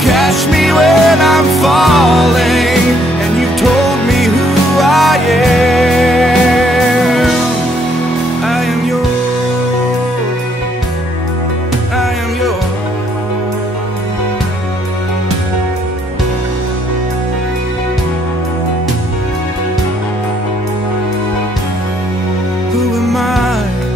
Catch me when I'm falling,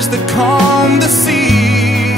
voice that calm the sea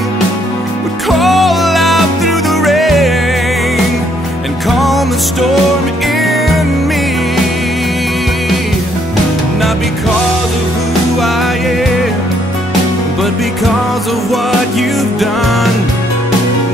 would call out through the rain and calm the storm in me? Not because of who I am, but because of what you've done.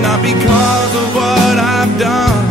Not because of what I've done,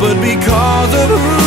but because of who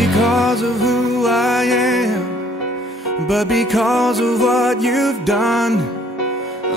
because of who I am, but because of what you've done.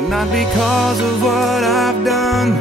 Not because of what I've done,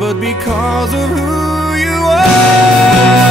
but because of who you are.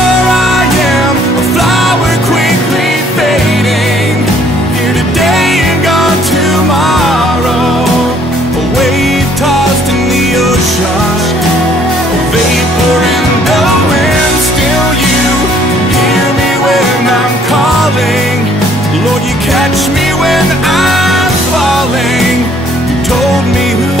Lord, you catch me when I'm falling. You told me who